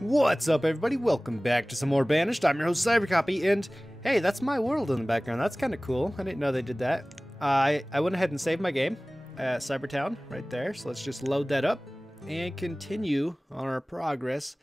What's up, everybody? Welcome back to some more Banished. I'm your host, Cybercopy, and hey, that's my world in the background. That's kind of cool. I didn't know they did that. I, I went ahead and saved my game at Cybertown right there, so let's just load that up and continue on our progress.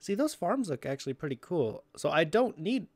See, those farms look actually pretty cool. So I don't need,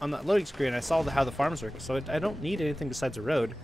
on that loading screen, I saw the, how the farms work, so I don't need anything besides a road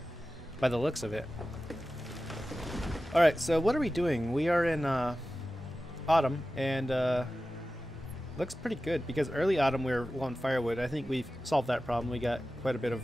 by the looks of it. Alright, so what are we doing? We are in, uh, autumn, and uh, looks pretty good because early autumn we were low on firewood. I think we've solved that problem. We got quite a bit of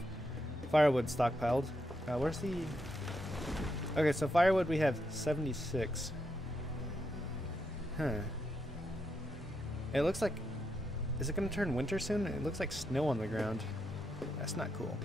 firewood stockpiled. Uh, where's the... Okay, so firewood we have 76. Huh. It looks like... Is it going to turn winter soon? It looks like snow on the ground. That's not cool.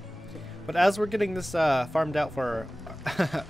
But as we're getting this uh, farmed out for...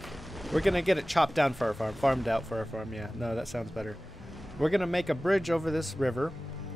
we're going to get it chopped down for our farm. Farmed out for our farm, yeah. No, that sounds better. We're going to make a bridge over this river.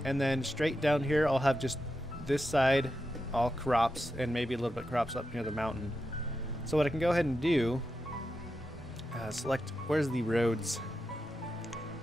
And then straight down here, I'll have just this side all crops and maybe a little bit crops up near the mountain. So what I can go ahead and do, uh, select, where's the roads?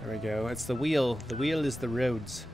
There we go. It's the wheel. The wheel is the roads.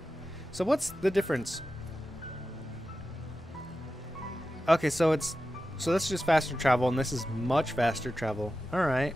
So what's the difference? Okay, so it's, so this is just faster travel and this is much faster travel. All right.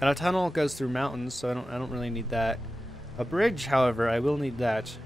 And a tunnel goes through mountains, so I don't, I don't really need that. A bridge, however, I will need that.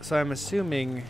So I'm assuming...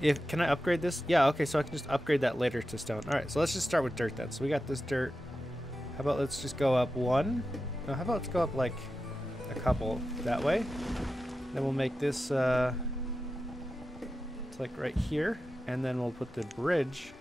If Can I upgrade this? Yeah, okay, so I can just upgrade that later to stone. Alright, so let's just start with dirt then. So we got this dirt. How about let's just go up one? No, how about let's go up like a couple that way. Then we'll make this uh, it's like right here. And then we'll put the bridge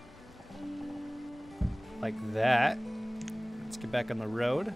like that. Let's get back on the road.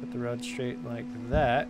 Put the road straight like that.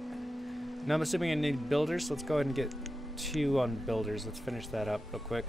Now I'm assuming I need builders, so let's go ahead and get two on builders. Let's finish that up real quick.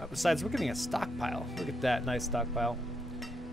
Uh, besides, we're getting a stockpile. Look at that, nice stockpile.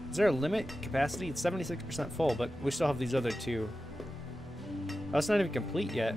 Is there a limit capacity? It's 76% full, but we still have these other two. Oh, it's not even complete yet.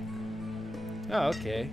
Oh, okay.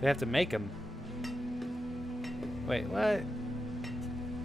They have to make them. Wait, what?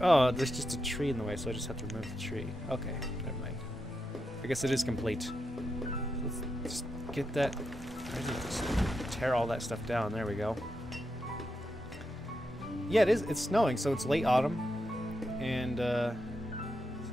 Oh, there's just a tree in the way, so I just have to remove the tree. Okay. I guess it is complete. Let's just get that. Tear all that stuff down. There we go. Yeah, it is. It's snowing, so it's late autumn, and uh,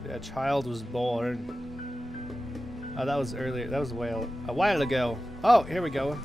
a child was born. Oh, that was earlier. That was a while, a while ago. Oh, here we go.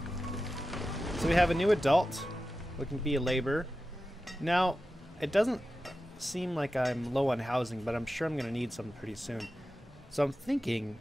So we have a new adult looking to be a labor. Now, it doesn't seem like I'm low on housing, but I'm sure I'm going to need some pretty soon. So I'm thinking,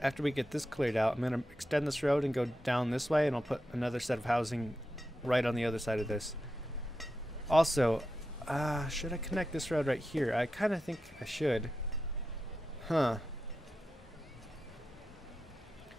after we get this cleared out, I'm going to extend this road and go down this way, and I'll put another set of housing right on the other side of this. Also, uh, should I connect this road right here? I kind of think I should. Huh.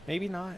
Maybe not.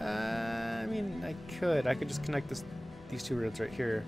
Uh, I mean, I could. I could just connect this, these two roads right here.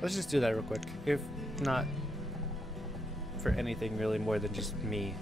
Let's just do that real quick. If not, for anything really more than just me.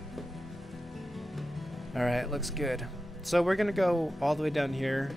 Alright, looks good. So we're gonna go all the way down here,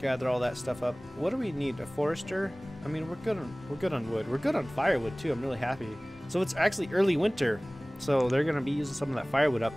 gather all that stuff up. What do we need? A forester? I mean, we're good on we're good on wood. We're good on firewood too. I'm really happy. So it's actually early winter, so they're gonna be using some of that firewood up.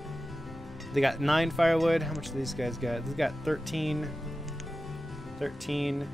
They got nine firewood. How much do these guys got? They've got 13, 13,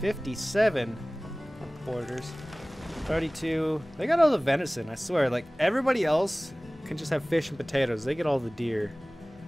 57 borders. 32. They got all the venison, I swear. Like, everybody else can just have fish and potatoes. They get all the deer.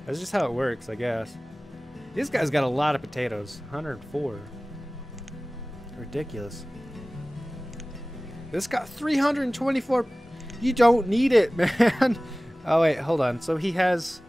That's just how it works, I guess. This guy's got a lot of potatoes. 104. Ridiculous. This got 324. You don't need it, man. oh, wait, hold on. So he has...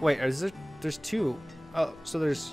Wait, is there... There's two. Oh, so there's...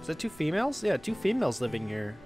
Is that two females? Yeah, two females living here.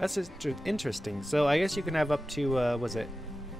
That's interesting. So I guess you can have up to, uh, was it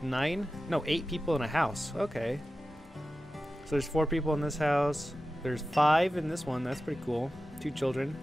nine? No, eight people in a house. Okay. So there's four people in this house. There's five in this one. That's pretty cool. Two children.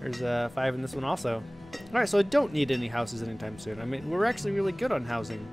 There's uh, five in this one also. Alright, so I don't need any houses anytime soon. I mean, we're actually really good on housing.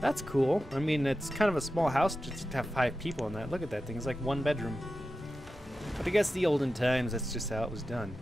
That's cool. I mean, it's kind of a small house just to have five people in that. Look at that thing. It's like one bedroom. But I guess the olden times, that's just how it was done.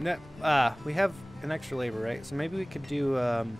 No, ah, we have an extra labor, right? So maybe we could do, um,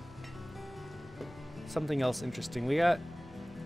something else interesting. We got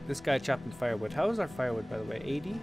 this guy chopping firewood. How is our firewood, by the way? 80?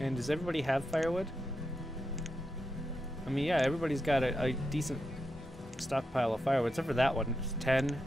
And does everybody have firewood? I mean, yeah, everybody's got a, a decent stockpile of firewood, except for that one. It's 10,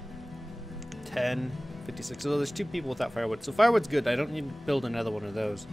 10, 56. So there's two people without firewood. So firewood's good. I don't need to build another one of those.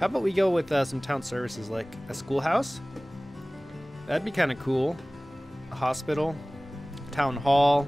How about we go with uh, some town services, like a schoolhouse? That'd be kind of cool. A hospital, town hall,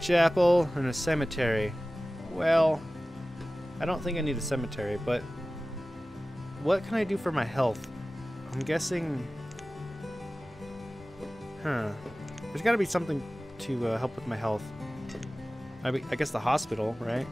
chapel, and a cemetery. Well, I don't think I need a cemetery, but what can I do for my health? I'm guessing... Huh. There's got to be something to uh, help with my health. I, I guess the hospital, right?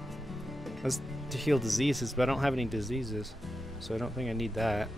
That's to heal diseases, but I don't have any diseases. So I don't think I need that.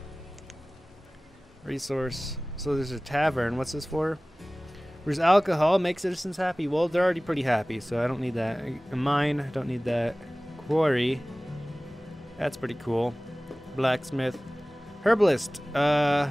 Resource. So there's a tavern. What's this for? There's alcohol. Make citizens happy. Well, they're already pretty happy, so I don't need that. A mine. I don't need that. Quarry. That's pretty cool. Blacksmith. Herbalist. Uh...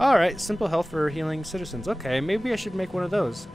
Alright, simple health for healing citizens. Okay, maybe I should make one of those.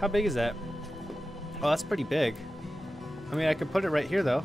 How big is that? Oh, that's pretty big. I mean, I could put it right here, though.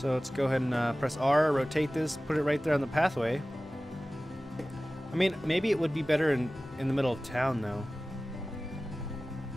So let's go ahead and uh, press R, rotate this, put it right there on the pathway. I mean, maybe it would be better in, in the middle of town, though.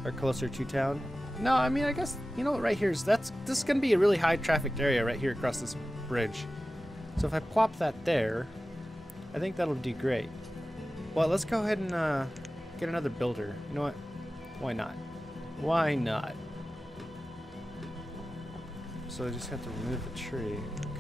Or closer to town. No, I mean, I guess, you know what, right here is, that's, this is going to be a really high trafficked area right here across this bridge. So if I plop that there, I think that'll do great. Well, let's go ahead and uh, get another builder. You know what? Why not? Why not? So I just have to remove the tree. Okay.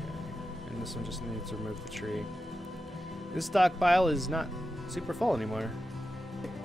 And this one just needs to remove the tree. This stockpile is not super full anymore.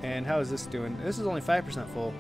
And how is this doing? This is only 5% full.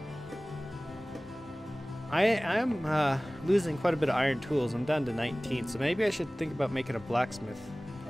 I am uh, losing quite a bit of iron tools. I'm down to 19, so maybe I should think about making a blacksmith.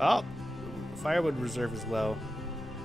Oh, firewood reserve is low.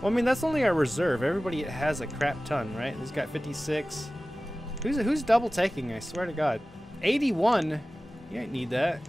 Well, I mean, that's only our reserve. Everybody has a crap ton, right? He's got 56. Who's, who's double taking, I swear to God. 81? You ain't need that.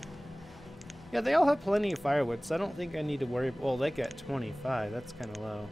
Yeah, they all have plenty of firewood, so I don't think I need to worry. Well, they got 25. That's kind of low.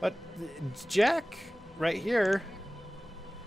But Jack, right here,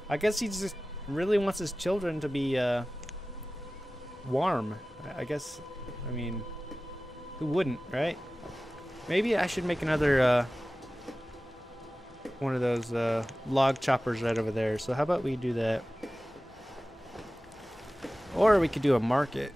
I guess he just really wants his children to be uh, warm. I guess, I mean, who wouldn't, right? Maybe I should make another uh, one of those uh, log choppers right over there. So how about we do that? Or we could do a market.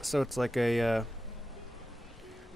So it's like a, uh,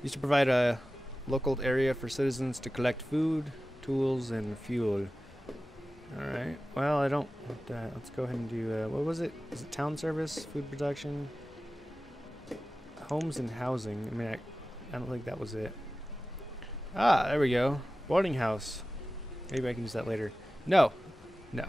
used to provide a local area for citizens to collect food, tools, and fuel. Alright, well I don't want that. Let's go ahead and do, uh, what was it? Is it town service, food production? Homes and housing. I mean, I, I don't think that was it. Ah, there we go. Boarding house. Maybe I can use that later. No. No.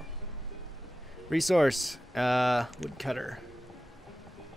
Resource, uh, woodcutter.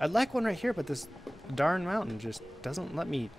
I'd like one right here, but this darn mountain just doesn't let me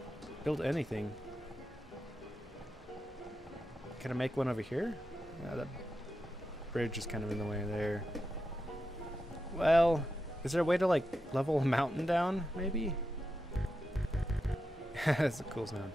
build anything. Can I make one over here? Yeah, that bridge is kind of in the way there. Well, is there a way to like level a mountain down, maybe? That's a cool sound.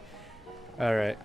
Alright.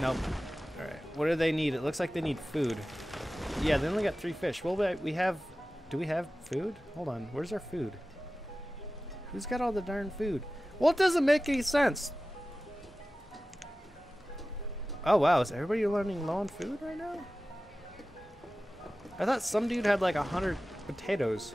Nope. Alright. What do they need? It looks like they need food. Yeah, they only got three fish. Well, we have... Do we have food? Hold on. Where's our food? Who's got all the darn food? Well, it doesn't make any sense. Oh, wow. Is everybody running low on food right now? I thought some dude had like a hundred potatoes.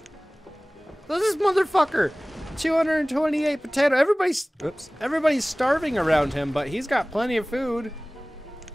This motherfucker! 228 potato. Everybody's... Oops. Everybody's starving around him, but he's got plenty of food.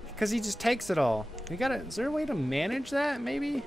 Because he just takes it all. We gotta, is there a way to manage that, maybe?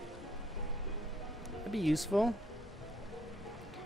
That'd be useful.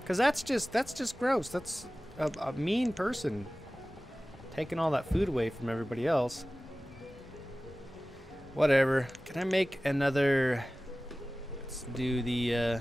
Because that's just, that's just gross. That's a, a mean person. Taking all that food away from everybody else. Whatever. Can I make another, let's do the uh,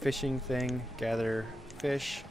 fishing thing. Gather fish.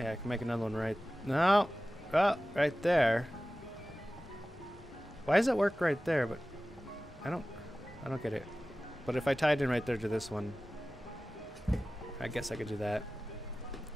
Yeah, I can make another one right, no, oh, right there. Why does it work right there? But I don't, I don't get it. But if I tied in right there to this one, I guess I could do that.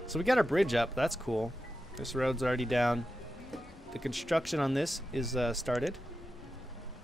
So we got our bridge up. That's cool. This road's already down. The construction on this is uh, started.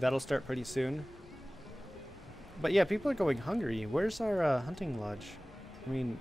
That'll start pretty soon. But yeah, people are going hungry. Where's our uh, hunting lodge? I mean,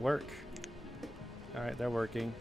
work. Alright, they're working.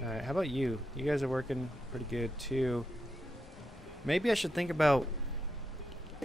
Alright, how about you? You guys are working pretty good too. Maybe I should think about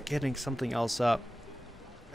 getting something else up.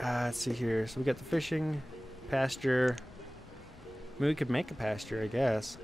Uh, let's see here. So we got the fishing, pasture. Mean, we could make a pasture, I guess.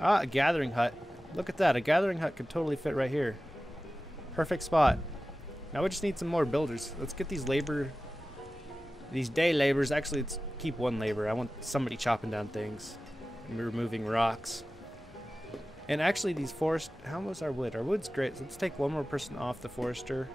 Ah, a gathering hut. Look at that. A gathering hut could totally fit right here. Perfect spot. Now we just need some more builders. Let's get these labor, these day laborers. Actually, let's keep one labor. I want somebody chopping down things removing rocks. And actually, these forest, how was our wood? Our wood's great. Let's take one more person off the forester.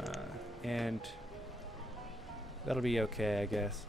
Uh, and that'll be okay, I guess.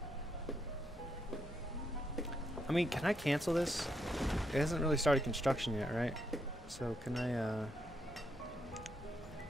I mean, can I cancel this? It hasn't really started construction yet, right? So can I uh,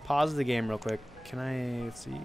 pause the game real quick? Can I, let's see,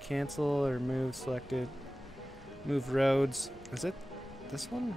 cancel or move selected? Move roads. Is it this one?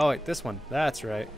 Oh, wait, this one. That's right.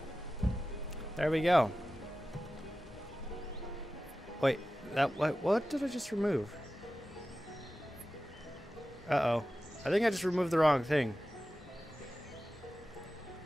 There we go. Wait, that what, what did I just remove? Uh-oh. I think I just removed the wrong thing.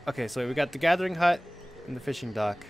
Okay, so we got the gathering hut and the fishing dock.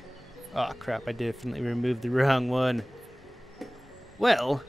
Oh crap, I definitely removed the wrong one. Well,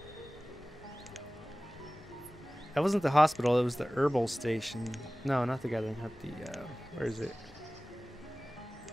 that wasn't the hospital, it was the herbal station. No, not the gathering hut, the, uh, where is it?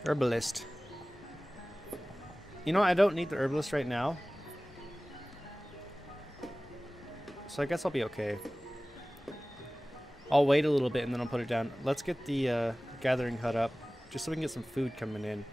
Herbalist. You know, I don't need the herbalist right now. So I guess I'll be okay. I'll wait a little bit and then I'll put it down. Let's get the uh, gathering hut up, just so we can get some food coming in.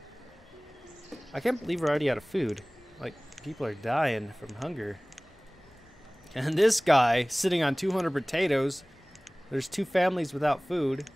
I can't believe we're already out of food. Like, people are dying from hunger. And this guy, sitting on 200 potatoes, there's two families without food.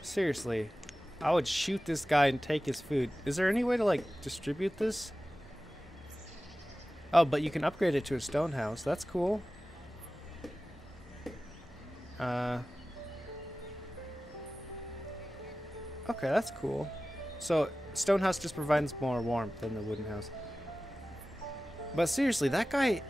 Seriously, I would shoot this guy and take his food. Is there any way to, like, distribute this? Oh, but you can upgrade it to a stone house. That's cool. Uh, okay, that's cool. So, stone house just provides more warmth than the wooden house. But seriously, that guy...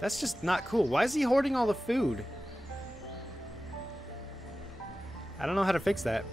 That's just not cool. Why is he hoarding all the food? I don't know how to fix that.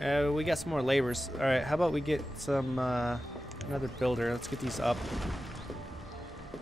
Uh, we got some more laborers. Alright, how about we get some, uh, another builder. Let's get these up.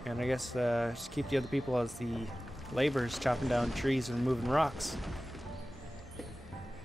And I guess, uh, just keep the other people as the laborers chopping down trees and moving rocks.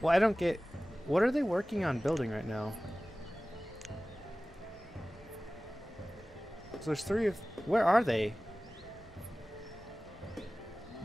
Well, I don't get... What are they working on building right now? So there's three of... Where are they?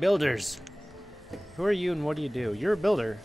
Builders. Who are you and what do you do? You're a builder.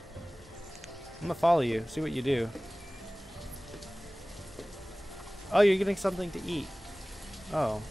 I'm gonna follow you, see what you do. Oh, you're getting something to eat. Oh.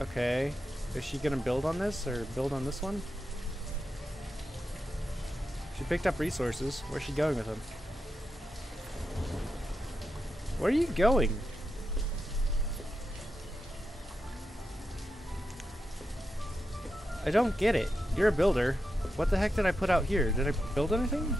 Okay. Is she gonna build on this or build on this one? She picked up resources. Where's she going with them? Where are you going? I don't get it. You're a builder. What the heck did I put out here? Did I build anything?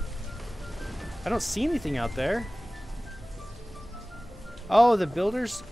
I don't see anything out there. Oh, the builders...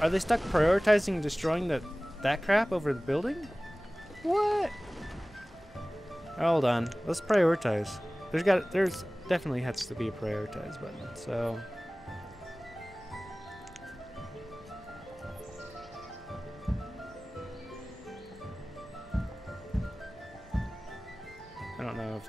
Are they stuck prioritizing destroying the that crap over the building? What? Hold on. Let's prioritize. There's got there's definitely has to be a prioritize button. So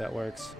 that works.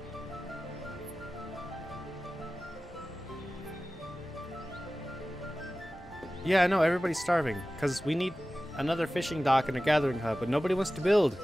Yeah, I know everybody's starving because we need another fishing dock and a gathering hut, but nobody wants to build.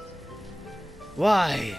Why?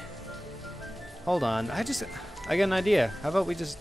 Hold on. I just... I got an idea. How about we just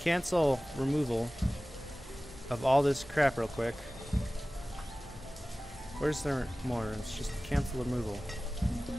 cancel removal of all this crap real quick. Where's there more? Let's just cancel removal.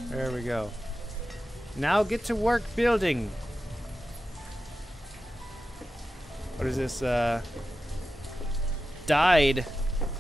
There we go. Now get to work building. What is this? Uh, died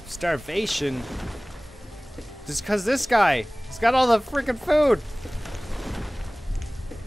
starvation. Just because this guy, he's got all the freaking food.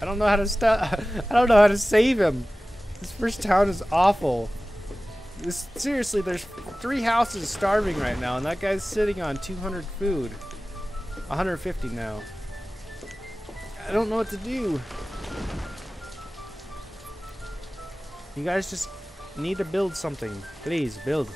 I don't know how to stop. I don't know how to save him. This first town is awful. This, seriously, there's three houses starving right now, and that guy's sitting on 200 food. 150 now. I don't know what to do. You guys just need to build something. Please, build.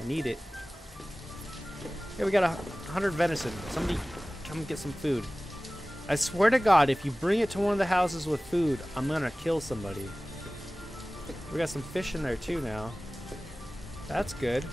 I need it. Okay, we got a 100 venison. Somebody come get some food. I swear to God, if you bring it to one of the houses with food, I'm gonna kill somebody. We got some fish in there too now. That's good.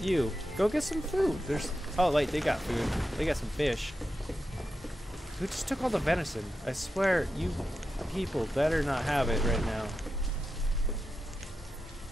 You, go get some food. There's, oh wait, they got food. They got some fish. Who just took all the venison? I swear, you people better not have it right now.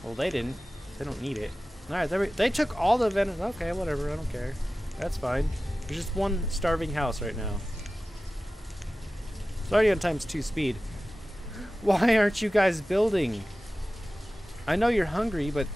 Well, they didn't. They don't need it. Alright, they took all the venison. Okay, whatever, I don't care. That's fine. There's just one starving house right now. It's already on times two speed. Why aren't you guys building? I know you're hungry, but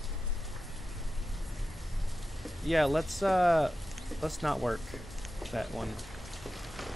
yeah, let's uh let's not work that one.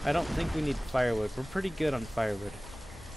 I don't think we need firewood. We're pretty good on firewood,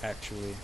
actually.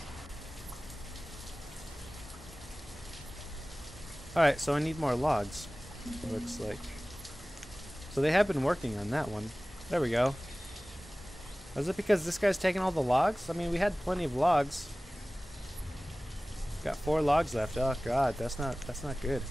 Alright, so I need more logs, looks like. So they have been working on that one. There we go. Was it because this guy's taking all the logs? I mean, we had plenty of logs. Got four logs left. Oh god, that's not that's not good.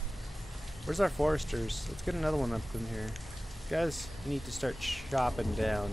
Where's our foresters? Let's get another one up in here. guys need to start chopping down.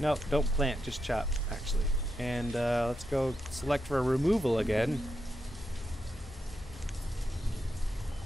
No, don't plant, just chop, actually. And uh, let's go select for a removal again.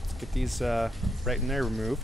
Let's get these uh, right in there removed.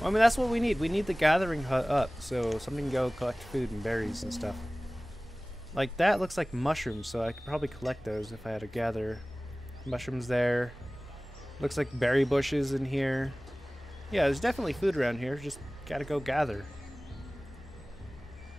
Well, I mean, that's what we need. We need the gathering hut up, so somebody can go collect food and berries and stuff. Like, that looks like mushrooms, so I could probably collect those if I had to gather. Mushrooms there. Looks like berry bushes in here. Yeah, there's definitely food around here. Just gotta go gather.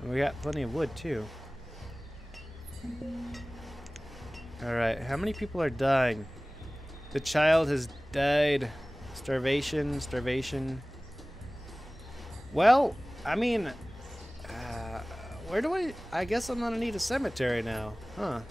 And we got plenty of wood, too. Alright, how many people are dying? The child has died. Starvation, starvation. Well, I mean, uh, where do I... I guess I'm gonna need a cemetery now. Huh.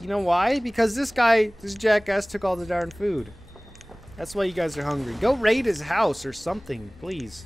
You know why? Because this guy, this jackass took all the darn food. That's why you guys are hungry. Go raid his house or something, please.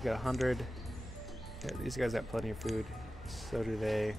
We got a hundred. Yeah, these guys got plenty of food. So do they.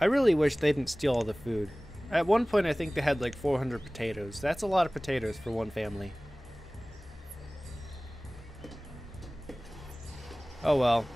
I really wish they didn't steal all the food. At one point, I think they had like 400 potatoes. That's a lot of potatoes for one family. Oh well.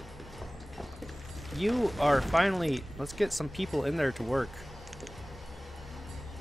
You are finally... Let's get some people in there to work.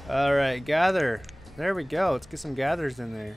Alright, gather. There we go. Let's get some gathers in there.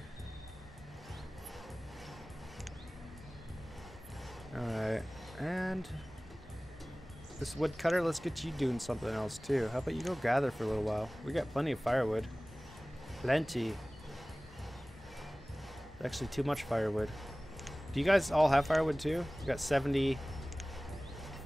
Alright. And... This woodcutter, let's get you doing something else too. How about you go gather for a little while? We got plenty of firewood. Plenty. Actually, too much firewood. Do you guys all have firewood too? We got 70,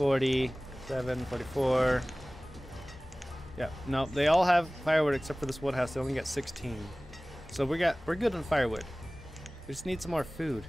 40, 7, 44. Yeah, no, they all have firewood except for this wood house. They only got 16. So we got we're good on firewood. We just need some more food.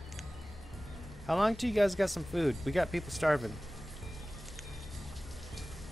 How long do you guys got some food? We got people starving.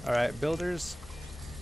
Alright, builders,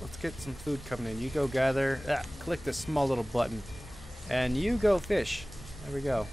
let's get some food coming in. You go gather. Ah, click this small little button. And you go fish. There we go.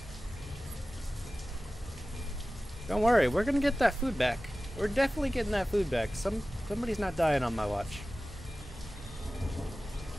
Don't worry, we're gonna get that food back. We're definitely getting that food back. Some somebody's not dying on my watch.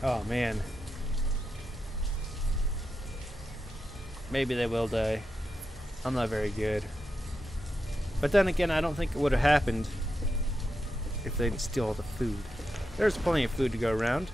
Oh man. Maybe they will die. I'm not very good. But then again, I don't think it would have happened if they didn't steal all the food. There's plenty of food to go around.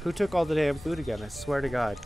Who took all the damn food again? I swear to God.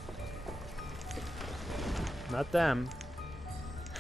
Not them.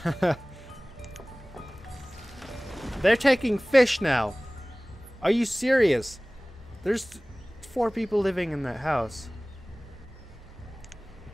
They're taking fish now. Are you serious? There's four people living in that house.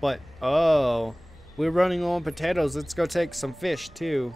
But, oh. We're running low on potatoes. Let's go take some fish, too.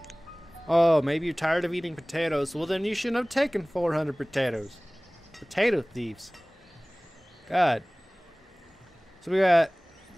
Oh, maybe you're tired of eating potatoes. Well, then you shouldn't have taken 400 potatoes. Potato thieves. God. So we got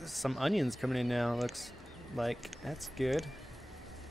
some onions coming in now. Looks like that's good.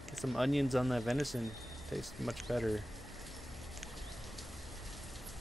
Get some onions on that venison. Tastes much better.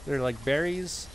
They're like berries.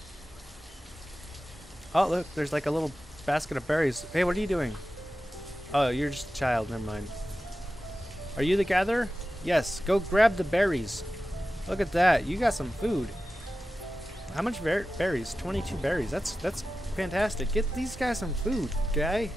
Oh, look, there's like a little basket of berries. Hey, what are you doing? Oh, you're just a child. Never mind. Are you the gatherer? Yes, go grab the berries. Look at that. You got some food. How much ber berries? 22 berries. That's that's fantastic. Get these guys some food, guy.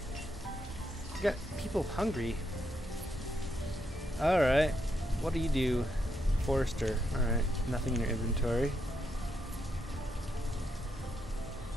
You got people hungry. Alright. What do you do? Forester. Alright. Nothing in your inventory.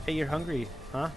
Hey, you're hungry, huh?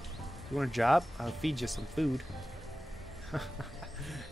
You want a job? I'll feed you some food.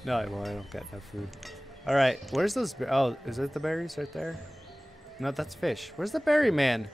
no, I won't. I don't got enough food. Alright, where's those... Oh, is it the berries right there? No, that's fish. Where's the berry man?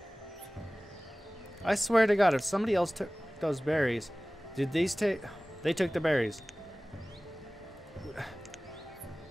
I swear to God, if somebody else took those berries, did these take... They took the berries.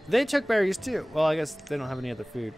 They took berries too. Well, I guess they don't have any other food.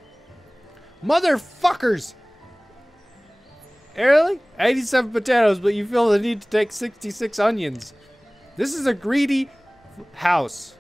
Motherfuckers! Really? 87 potatoes, but you feel the need to take 66 onions. This is a greedy house.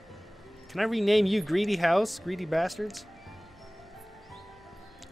Can I rename you Greedy House? Greedy bastards?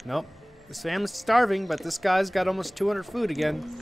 Nope. This family's starving, but this guy's got almost 200 food again.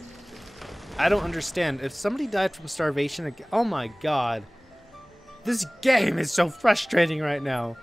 I don't understand. If somebody died from starvation. Oh my god. This game is so frustrating right now.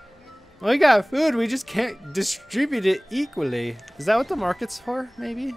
We got food, we just can't distribute it equally. Is that what the market's for, maybe?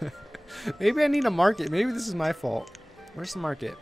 maybe I need a market. Maybe this is my fault. Where's the market?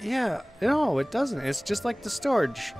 Yeah, no, it doesn't. It's just like the storage.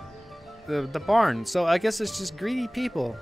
The, the barn. So I guess it's just greedy people.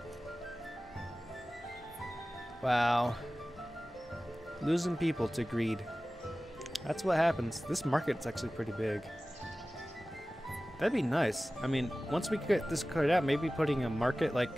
Wow. Losing people to greed. That's what happens. This market's actually pretty big. That'd be nice. I mean, once we get this cleared out, maybe putting a market like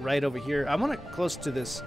right over here. I want it close to this.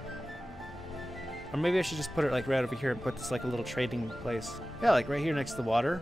Or maybe I should just put it like right over here and put this like a little trading place. Yeah, like right here next to the water.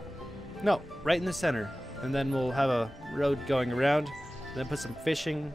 No, right in the center. And then we'll have a road going around. Then put some fishing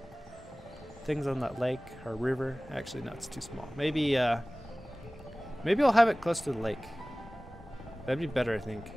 things on that lake or river. Actually, no, it's too small. Maybe, uh, maybe I'll have it close to the lake. That'd be better, I think.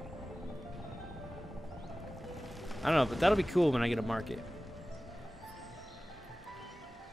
I don't know, but that'll be cool when I get a market.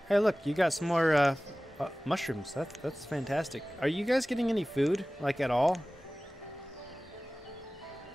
Hey, look, you got some more uh, uh, mushrooms. That's that's fantastic. Are you guys getting any food, like at all?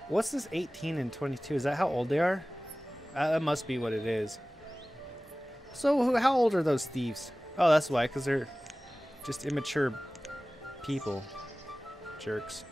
What's this 18 and 22? Is that how old they are? Uh, that must be what it is. So how old are those thieves? Oh, that's why, because they're just immature people. Jerks.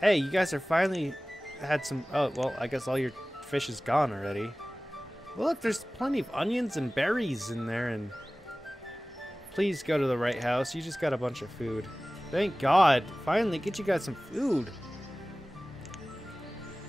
Hey, you guys are finally had some... Oh, well, I guess all your fish is gone already. Well, look, there's plenty of onions and berries in there, and... Please go to the right house. You just got a bunch of food. Thank God. Finally, get you guys some food.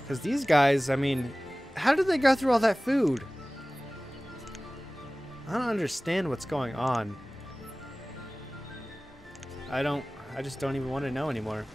Because these guys, I mean, how did they go through all that food? I don't understand what's going on. I don't, I just don't even want to know anymore.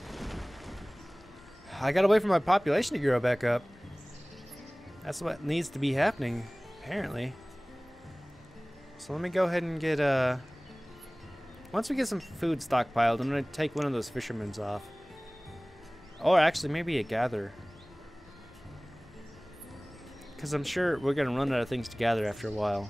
I gotta wait for my population to grow back up. That's what needs to be happening, apparently. So let me go ahead and get, uh... Once we get some food stockpiled, I'm gonna take one of those fishermen's off. Or actually, maybe a gather. Because I'm sure we're to run out of things to gather after a while.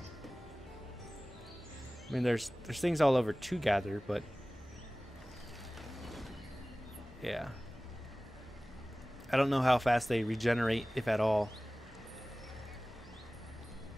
I mean, there's there's things all over to gather, but... Yeah. I don't know how fast they regenerate, if at all.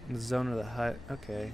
The zone of the hut. Okay.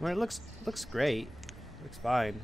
Well, it looks looks great. Looks fine.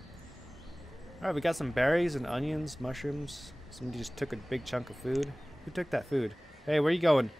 Alright, we got some berries and onions, mushrooms. Somebody just took a big chunk of food. Who took that food? Hey, where you going?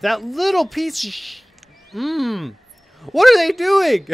That little piece of Mmm. What are they doing?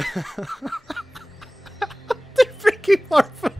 They're freaking our food.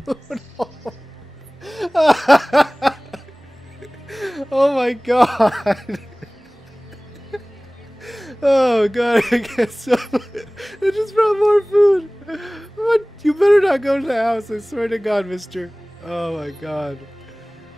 oh my god. oh god, I guess so. They just brought more food. What? You better not go to the house, I swear to god, mister. Oh my god.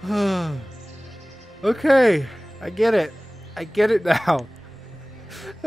okay, I get it. I get it now.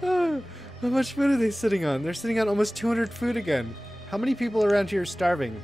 How much food are they sitting on? They're sitting on almost 200 food again. How many people around here are starving?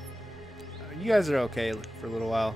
You guys are okay for a little while.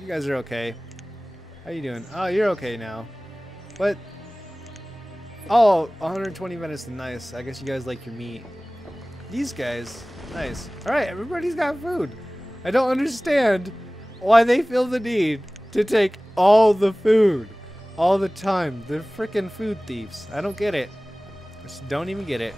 You guys are okay. How you doing? Oh, you're okay now. What? Oh, 120 venison. Nice. I guess you guys like your meat. These guys. Nice. Alright, everybody's got food. I don't understand why they feel the need to take all the food all the time. They're freaking food thieves. I don't get it. Just don't even get it.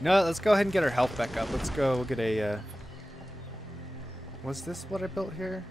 No, let's go ahead and get our health back up. Let's go get a, uh... Was this what I built here?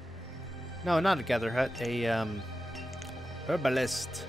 No, not a gather hut. A, um... Herbalist.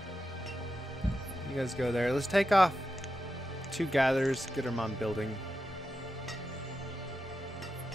You guys go there. Let's take off two gathers, get them on building.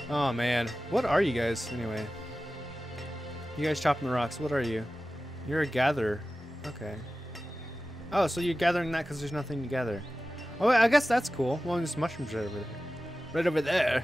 Oh, man. What are you guys, anyway? You guys chopping the rocks. What are you? You're a gatherer. Okay. Oh, so you're gathering that because there's nothing to gather. Oh, I guess that's cool. Well, there's mushrooms right over there. Right over there.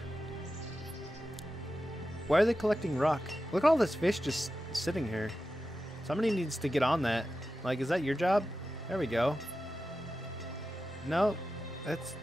Why are they collecting rock? Look at all this fish just sitting here. Somebody needs to get on that. Like, is that your job? There we go. No, that's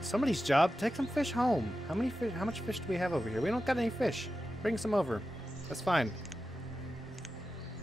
somebody's job. Take some fish home. How many fish? How much fish do we have over here? We don't got any fish. Bring some over. That's fine.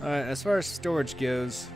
Alright, as far as storage goes,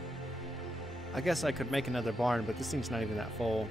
I guess I could make another barn, but this thing's not even that full.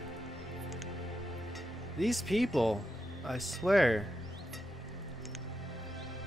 These people, I swear.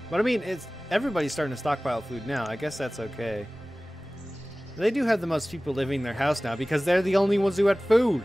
But I mean, it's everybody's starting to stockpile food now. I guess that's okay. They do have the most people living in their house now because they're the only ones who had food.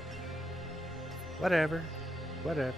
Whatever. Whatever.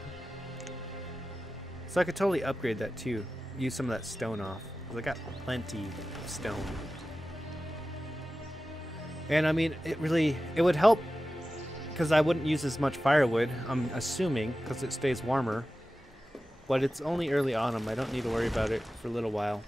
So I could totally upgrade that too. Use some of that stone off. Because I got plenty of stone. And I mean, it really, it would help because I wouldn't use as much firewood, I'm assuming, because it stays warmer. But it's only early autumn. I don't need to worry about it for a little while.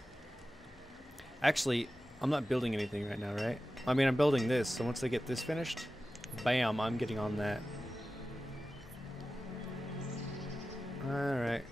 Actually, I'm not building anything right now, right? I mean, I'm building this, so once I get this finished, bam, I'm getting on that. Alright.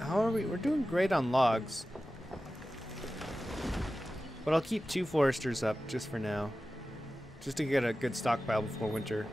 How are we? We're doing great on logs. But I'll keep two foresters up just for now. Just to get a good stockpile before winter.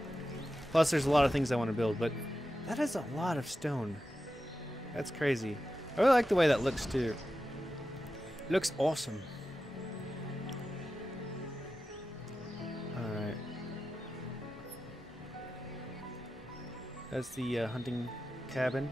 Plus, there's a lot of things I want to build, but that is a lot of stone. That's crazy. I really like the way that looks, too. It looks awesome. Alright. That's the uh, hunting cabin.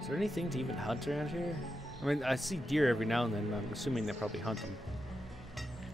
Is there anything to even hunt around here? I mean, I see deer every now and then. I'm assuming they probably hunt them.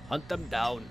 Hunt them down.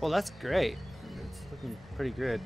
Well, that's great. It's looking pretty good.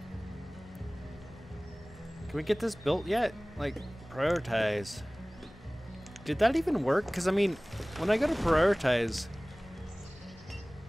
Can we get this built yet? Like, prioritize. Did that even work? Because, I mean, when I go to prioritize,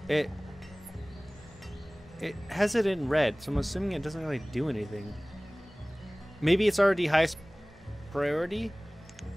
it it has it in red, so I'm assuming it doesn't really do anything. Maybe it's already highest priority?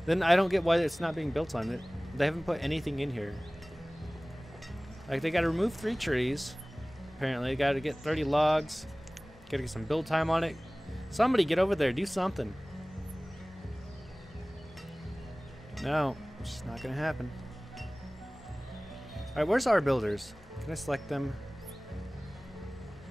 Then I don't get why it's not being built on it. They haven't put anything in here. Like, they gotta remove three trees. Apparently, gotta get 30 logs. Gotta get some build time on it. Somebody get over there, do something. No, it's not gonna happen. Alright, where's our builders? Can I select them?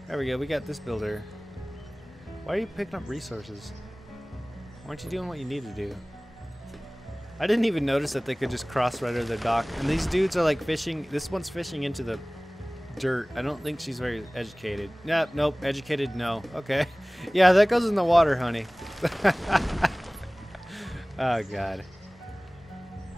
There we go, we got this builder. Why are you picking up resources? Why aren't you doing what you need to do? I didn't even notice that they could just cross right over the dock. And these dudes are like fishing. This one's fishing into the dirt. I don't think she's very educated. Nope, nope. Educated, no. Okay. Yeah, that goes in the water, honey. oh, God.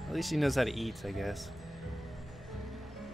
At least she knows how to eat, I guess.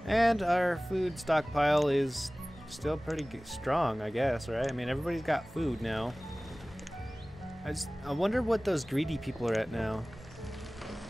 And our food stockpile is still pretty strong, I guess, right? I mean, everybody's got food now. I just, I wonder what those greedy people are at now.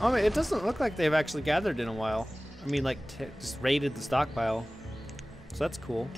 Oh, mean, it doesn't look like they've actually gathered in a while. I mean, like, just raided the stockpile. So that's cool.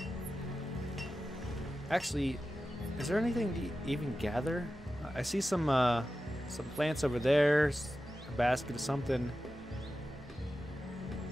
Actually, is there anything to even gather? I see some, uh, some plants over there, a basket of something.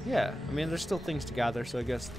Yeah, I mean, there's still things to gather, so I guess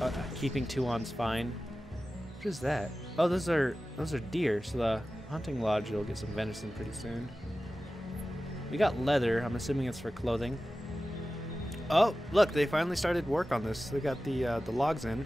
uh, keeping two on's fine. What is that? Oh, those are those are deer. So the hunting lodge will get some venison pretty soon. We got leather. I'm assuming it's for clothing. Oh, look, they finally started work on this. They got the uh, the logs in.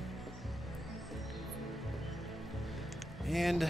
And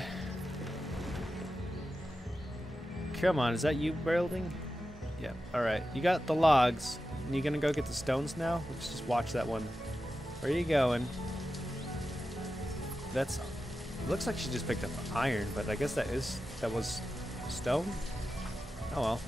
come on, is that you building? Yeah. All right, you got the logs. And you gonna go get the stones now? Let's just watch that one. Where are you going? That's looks like she just picked up iron, but I guess that is that was stone. Oh well.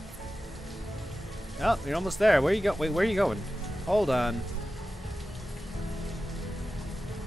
Oh, you're almost there. Where you go? Wait, where are you going? Hold on.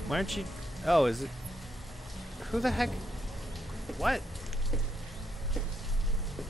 Why aren't you? Oh, is it? Who the heck? What?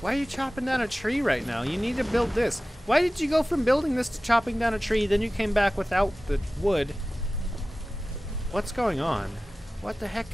Why are you chopping down a tree right now? You need to build this. Why did you go from building this to chopping down a tree, then you came back without the wood? What's going on? What the heck?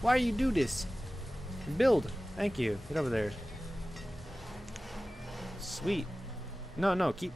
Why you do this? Build. Thank you. Get over there. Sweet. No, no, keep...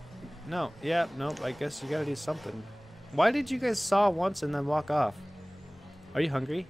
No, yeah, nope, I guess you gotta do something. Why did you guys saw once and then walk off? Are you hungry?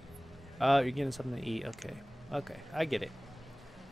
Uh, you're getting something to eat. Okay. Okay, I get it.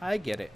I get it.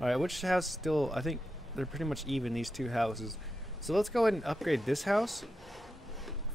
Alright, which house still... I think they're pretty much even, these two houses. So let's go ahead and upgrade this house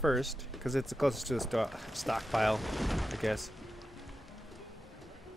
first, because it's the closest to the sto stockpile, I guess.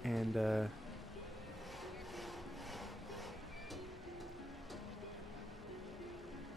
And, uh...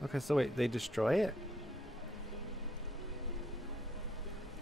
Okay, so wait, they destroy it?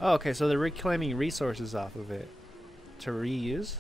Oh, okay, so they're reclaiming resources off of it to reuse?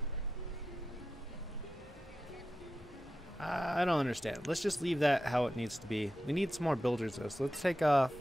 I don't understand. Let's just leave that how it needs to be. We need some more builders though, so let's take off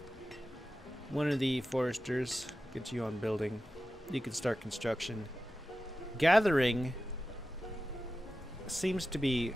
one of the foresters. Get you on building. You can start construction. Gathering seems to be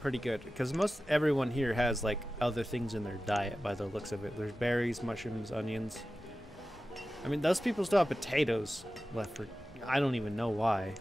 pretty good because most everyone here has like other things in their diet by the looks of it. There's berries, mushrooms, onions. I mean, those people still have potatoes left for. I don't even know why.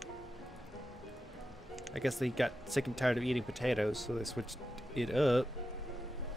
I guess they got sick and tired of eating potatoes, so they switched it up.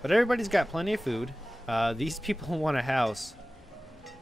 But everybody's got plenty of food. Uh, these people want a house.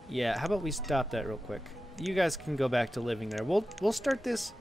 Yeah, how about we stop that real quick? You guys can go back to living there. We'll we'll start this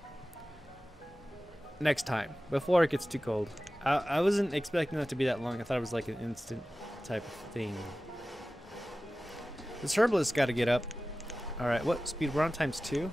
next time before it gets too cold. I, I wasn't expecting that to be that long. I thought it was like an instant type of thing. This herbalist got to get up. All right, what speed? We're on times two.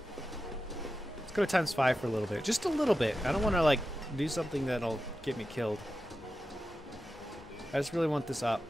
Let's go to times five for a little bit, just a little bit. I don't want to like do something that'll get me killed. I just really want this up.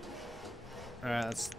All right, let's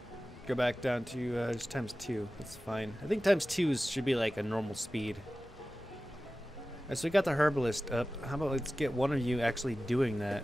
go back down to uh, just times two. That's fine. I think times two should be like a normal speed. Alright, so we got the herbalist up. How about let's get one of you actually doing that.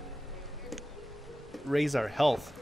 Raise our health.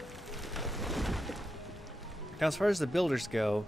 Now, as far as the builders go,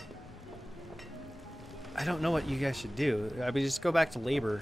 I don't know what you guys should do. I mean, just go back to labor.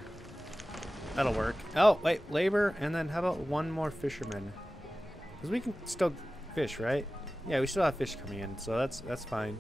That'll work. Oh, wait, labor, and then how about one more fisherman? Because we can still fish, right? Yeah, we still have fish coming in, so that's that's fine.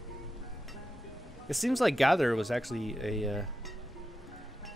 It seems like Gather was actually a... Uh,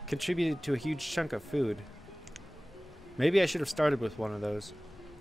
contributed to a huge chunk of food. Maybe I should have started with one of those.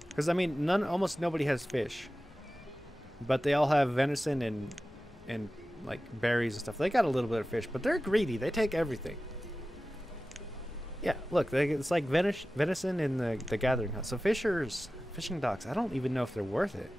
Because, I mean, none, almost nobody has fish. But they all have venison and, and like, berries and stuff. They got a little bit of fish, but they're greedy. They take everything. Yeah, look, they, it's like venis venison in the, the gathering house. So fishers, fishing docks, I don't even know if they're worth it.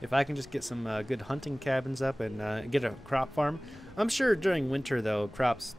If I can just get some uh, good hunting cabins up and uh, get a crop farm. I'm sure during winter, though, crops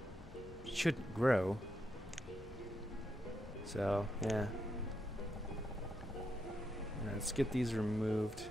shouldn't grow. So, yeah. Let's get these removed.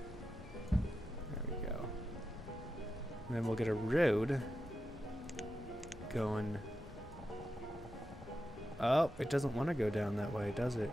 And then we'll get a road going. Oh, it doesn't want to go down that way, does it?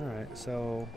Alright, so...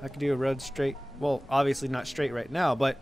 I could do a road straight... Well, obviously not straight right now, but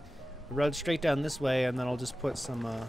A road straight down this way, and then I'll just put some uh,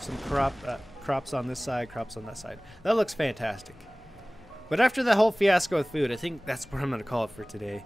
some crop uh, crops on this side, crops on that side. That looks fantastic. But after the whole fiasco with food, I think that's what I'm gonna call it for today.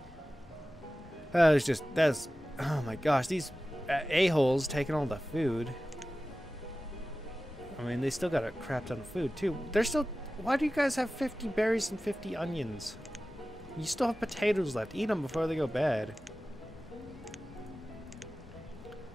Uh, it's just that's oh my gosh, these uh, a holes taking all the food. I mean, they still got a crap ton of food too. They're still. Why do you guys have 50 berries and 50 onions? You still have potatoes left. Eat them before they go bad.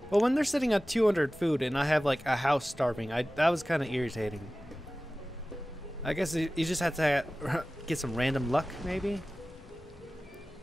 Well, when they're sitting at 200 food and I have like a house starving, I that was kind of irritating. I guess you just have to get some random luck, maybe?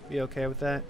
Be okay with that?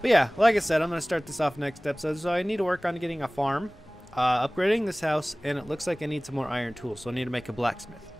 But yeah, like I said, I'm going to start this off next episode. So I need to work on getting a farm, uh, upgrading this house, and it looks like I need some more iron tools. So I need to make a blacksmith.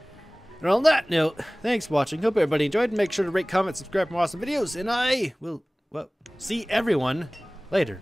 And on that note, thanks for watching. Hope everybody enjoyed. Make sure to rate, comment, subscribe for more awesome videos. And I will, well, see everyone later.